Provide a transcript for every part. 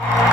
you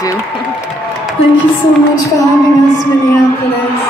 Thank you so much for having us, Minneapolis.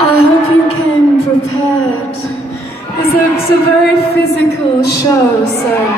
I hope you came prepared. It's a, it's a very physical show, so.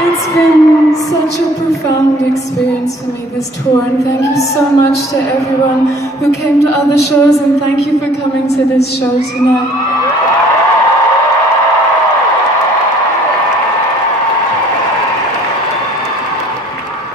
It's been such a profound experience for me this tour and thank you so much to everyone who came to other shows and thank you for coming to this show tonight.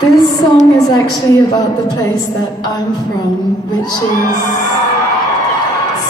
This song is actually about the place that I'm from, which is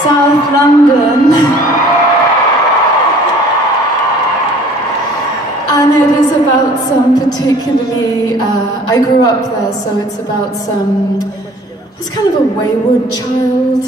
South London. And it is about some particularly, uh, I grew up there, so it's about some, it's kind of a wayward child.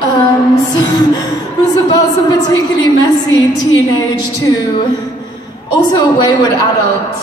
Um, so it was about some particularly messy teenage to also a wayward adult.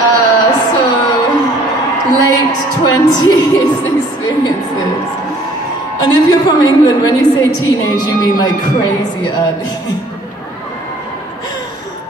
Uh, so late 20s experiences. And if you're from England, when you say teenage, you mean like crazy early.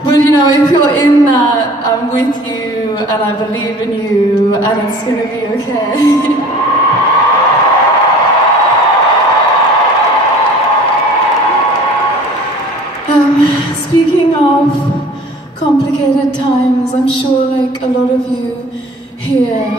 But you know, if you're in that, I'm with you and I believe in you and it's gonna be okay. um, speaking of complicated times, I'm sure like a lot of you here,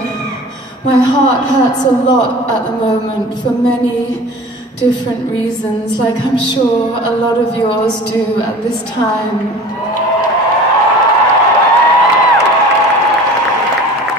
my heart hurts a lot at the moment for many different reasons, like I'm sure a lot of yours do at this time.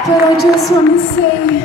But I just want to say,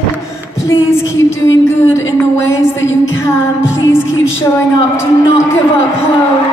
please keep doing good in the ways that you can. Please keep showing up. Do not give up hope.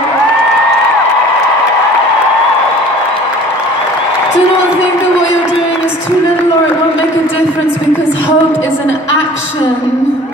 Do not think that what you're doing is too little or it won't make a difference because hope is an action.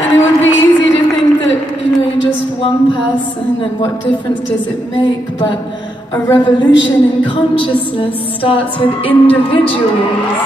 And it would be easy to think that, you know, you're just one person and what difference does it make, but a revolution in consciousness starts with individuals.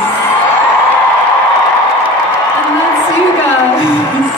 And that's you guys.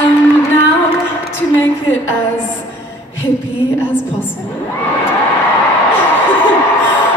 And um, now, to make it as hippie as possible,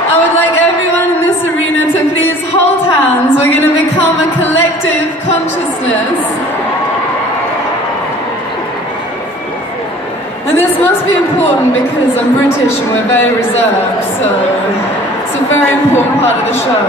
I would like everyone in this arena to please hold hands. We're going to become a collective consciousness. And this must be important because I'm British and we're very reserved, so it's a very important part of the show.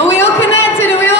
Are we all connected? Are we all